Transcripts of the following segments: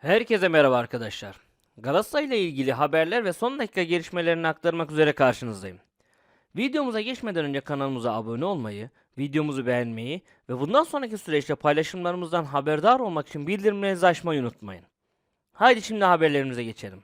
Herkese merhaba arkadaşlar. Galatasaray ile ilgili haberler ve son dakika gelişmelerini aktarmak üzere karşınızdayım. Videomuza geçmeden önce kanalımıza abone olmayı, videomuzu beğenmeyi ve bundan sonraki süreçte paylaşımlarımızdan haberdar olmak için bildirimlerinizi açmayı unutmayın. Haydi şimdi haberlerimize geçelim.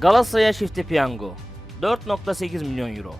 Galatasaray'a çifte piyango 4.8 milyon euro.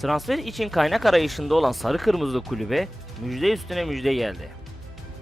Transfer için kaynak arayışında olan sarı kırmızılı kulübe müjde üstüne müjde geldi.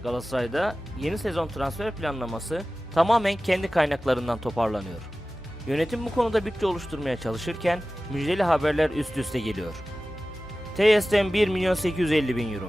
Galatasaray'da yeni sezon transfer planlaması tamamen kendi kaynaklarından toparlanıyor. Yönetim bu konuda bütçe oluşturmaya çalışırken müjdeli haberler üst üste geliyor. TS'den 1 milyon 850 bin euro.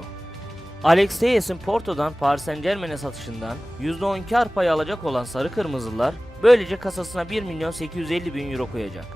Alex Teyes'in Porto'dan Paris Saint Germain'e satışından %10 kar payı alacak olan Sarı Kırmızılar böylece kasasına 1 milyon 850 bin euro koyacak.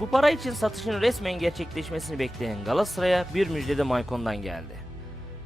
Bu para için satışın resmen gerçekleşmesini bekleyen Galatasaray'a bir müjde de Maykon'dan geldi.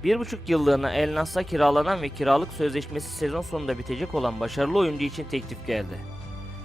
Bir buçuk yıllığına El Nassr'a kiralanan ve kiralık sözleşmesi sezon sonunda bitecek olan başarılı oyuncu için teklif geldi.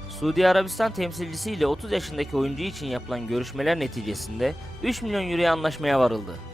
Suudi Arabistan temsilcisiyle 30 yaşındaki oyuncu için yapılan görüşmeler neticesinde 3 milyon euroya anlaşmaya varıldı.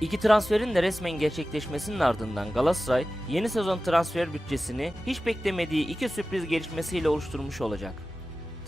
İki transferin de resmen gerçekleşmesinin ardından Galatasaray yeni sezon transfer bütçesini hiç beklemediği iki sürpriz gelişmesiyle oluşturmuş olacak.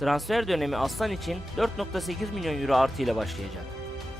Transfer dönemi Aslan için 4.8 milyon euro artı ile başlayacak.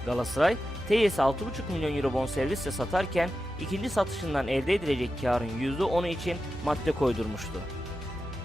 Galatasaray, Teyes'i 6.5 milyon euro bonservisle satarken ikinci satışından elde edilecek karın %10'u için madde koydurmuştu.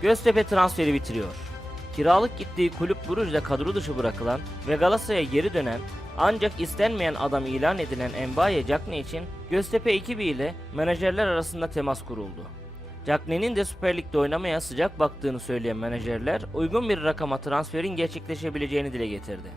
Göztepe transferi bitiriyor. Kiralık gittiği kulüp Brugge'de kadro dışı bırakılan ve Galatasaray'a geri dönen ancak istenmeyen adam ilan edilen Mbaye Cagney için Göztepe ekibiyle menajerler arasında temas kuruldu. Cagney'nin de Süper Lig'de oynamaya sıcak baktığını söyleyen menajerler uygun bir rakama transferin gerçekleşebileceğini dile getirdi.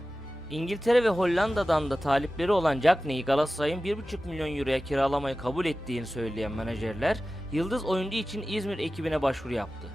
İngiltere ve Hollanda'dan da talipleri olan Cagney'i Galatasaray'ın 1,5 milyon euroya kiralamayı kabul ettiğini söyleyen menajerler, yıldız oyuncu için İzmir ekibine başvuru yaptı.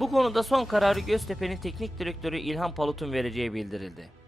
Bu konuda son kararı Göztepe'nin teknik direktörü İlhan Palut'un vereceği bildirildi.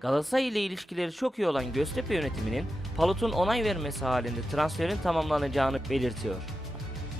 Galatasaray ile ilişkileri çok iyi olan Göztepe yönetiminin Palut'un onay vermesi halinde transferin tamamlanacağını belirtiyor.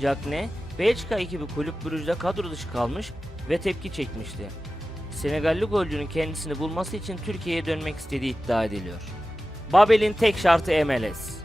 Cagney, Belçika ekibi kulüp Brugge'de kadro dışı kalmış ve tepki çekmişti. Senegalli golcünün kendisini bulması için Türkiye'ye dönmek istediği iddia ediliyor. Babel'in tek şartı MLS.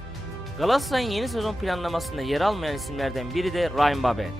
Galatasaray'ın yeni sezon planlamasında yer almayan isimlerden biri de Ryan Babel.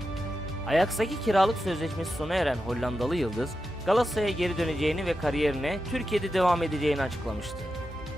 Ajax'taki kiralık sözleşmesi sona eren Hollandalı Yıldız, Galatasaray'a geri döneceğini ve kariyerine Türkiye'de devam edeceğini açıklamıştı.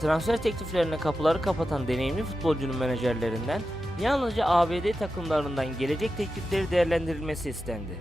Transfer tekliflerine kapıları kapatan deneyimli futbolcunun menajerlerinden yalnızca ABD takımlarından gelecek teklifleri değerlendirilmesi istendi.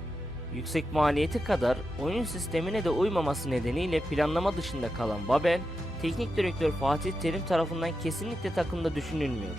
Yüksek maliyeti kadar oyun sistemine de uymaması nedeniyle planlama dışında kalan Babel, teknik direktör Fatih Terim tarafından kesinlikle takımda düşünülmüyor.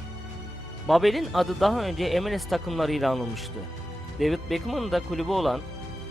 Babel'in adı daha önce MLS takımlarıyla anılmıştı. David Beckham'ın da kulübü olan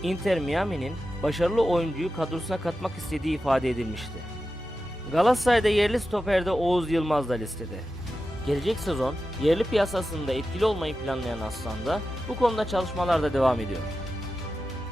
Inter Miami'nin başarılı oyuncuyu kadrosuna katmak istediği ifade edilmişti. Galatasaray'da yerli stoperde Oğuz Yılmaz da listede. Gelecek sezon yerli piyasasında etkili olmayı planlayan Aslan'da bu konuda çalışmalar da devam ediyor.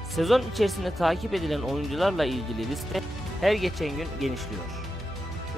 Sezon içerisinde takip edilen oyuncularla ilgili liste her geçen gün genişliyor.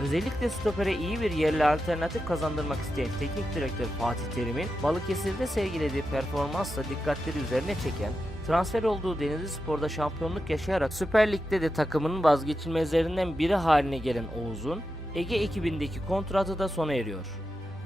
Özellikle stopere iyi bir yerli alternatif kazandırmak isteyen teknik direktör Fatih Terim'in Balıkesir'de sergilediği performansla dikkatleri üzerine çeken transfer olduğu Denizli Spor'da şampiyonluk yaşayarak Süper Lig'de de takımının vazgeçilmezlerinden biri haline gelen Oğuz'un Ege ekibindeki kontratı da sona eriyor.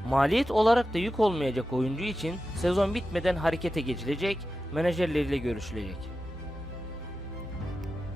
Maliyet olarak da yük olmayacak oyuncu için sezon bitmeden harekete geçilecek, menajerleriyle görüşülecek.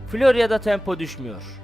Florya'da tempo düşmüyor.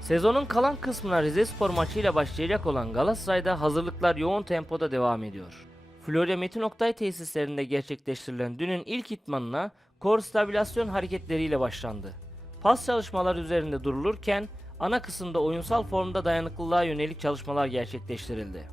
Sezonun kalan kısmına Rizespor maçıyla başlayacak olan Galatasaray'da hazırlıklar yoğun tempoda devam ediyor. Florya Metin Oktay tesislerinde gerçekleştirilen dünün ilk itmanına kor stabilasyon hareketleriyle başlandı. Pas çalışmalar üzerinde durulurken ana kısımda oyunsal formda dayanıklılığa yönelik çalışmalar gerçekleştirildi.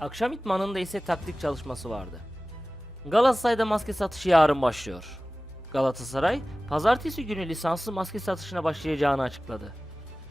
Akşam itmanında ise taktik çalışması vardı. Galatasaray'da maske satışı yarın başlıyor. Galatasaray, pazartesi günü lisanslı maske satışına başlayacağını açıkladı.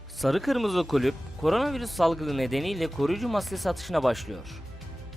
Sarı Kırmızı Kulüp, koronavirüs salgını nedeniyle koruyucu maske satışına başlıyor.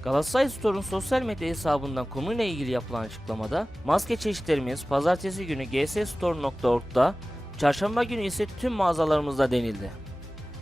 Galatasaray Store'un sosyal medya hesabından konuyla ilgili yapılan açıklamada, maske çeşitlerimiz pazartesi günü gsstore.org'da, çarşamba günü ise tüm mağazalarımızda denildi.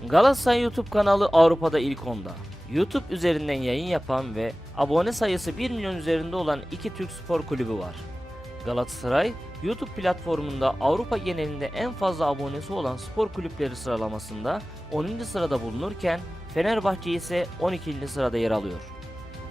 Galatasaray YouTube kanalı Avrupa'da ilk onda. YouTube üzerinden yayın yapan ve abone sayısı 1 milyon üzerinde olan iki Türk spor kulübü var. Galatasaray, YouTube platformunda Avrupa genelinde en fazla abonesi olan spor kulüpleri sıralamasında 10. sırada bulunurken Fenerbahçe ise 12. sırada yer alıyor.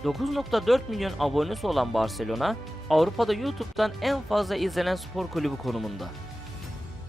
9.4 milyon abonesi olan Barcelona, Avrupa'da YouTube'dan en fazla izlenen spor kulübü konumunda.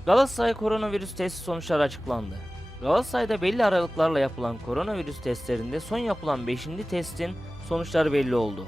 Galatasaray koronavirüs testi sonuçları açıklandı. Galatasaray'da belli aralıklarla yapılan koronavirüs testlerinde son yapılan 5. testin sonuçları belli oldu.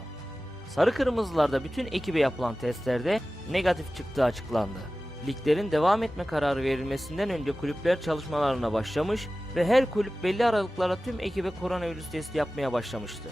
Sarı Kırmızılarda bütün ekibe yapılan testlerde negatif çıktığı açıklandı. Liglerin devam etme kararı verilmesinden önce kulüpler çalışmalarına başlamış ve her kulüp belli aralıklarla tüm ekibe koronavirüs testi yapmaya başlamıştı.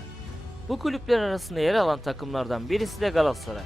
Bu kulüpler arasında yer alan takımlardan birisi de Galatasaray.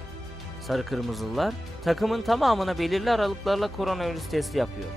Sarı Kırmızılılar takımın tamamına belirli aralıklarla koronavirüs testi yapıyor.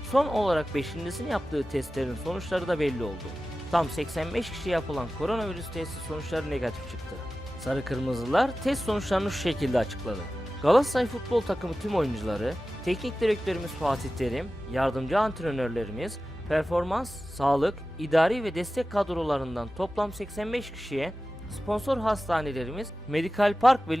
Son olarak beşincisini yaptığı testlerin sonuçları da belli oldu. Tam 85 kişi yapılan koronavirüs testi sonuçları negatif çıktı. Sarı Kırmızılar test sonuçlarını şu şekilde açıkladı. Galatasaray futbol takımı tüm oyuncuları, teknik direktörümüz Fatih Terim, yardımcı antrenörlerimiz, performans, sağlık, idari ve destek kadrolarından toplam 85 kişiye Sponsor hastanelerimiz Medical Park ve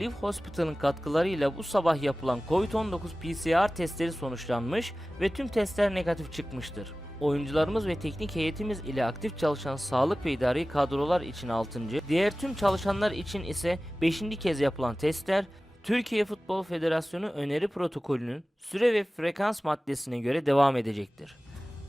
Live Hospital'ın katkılarıyla bu sabah yapılan COVID-19 PCR testleri sonuçlanmış ve tüm testler negatif çıkmıştır. Oyuncularımız ve teknik heyetimiz ile aktif çalışan sağlık ve idari kadrolar için 6. Diğer tüm çalışanlar için ise 5. kez yapılan testler Türkiye Futbol Federasyonu öneri protokolünün süre ve frekans maddesine göre devam edecektir.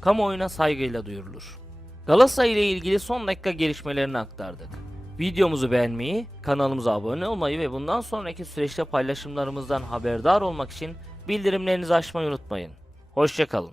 Kamuoyuna saygıyla duyurulur. Galatasaray ile ilgili son dakika gelişmelerini aktardık. Videomuzu beğenmeyi, kanalımıza abone olmayı ve bundan sonraki süreçte paylaşımlarımızdan haberdar olmak için bildirimlerinizi açmayı unutmayın. Hoşçakalın.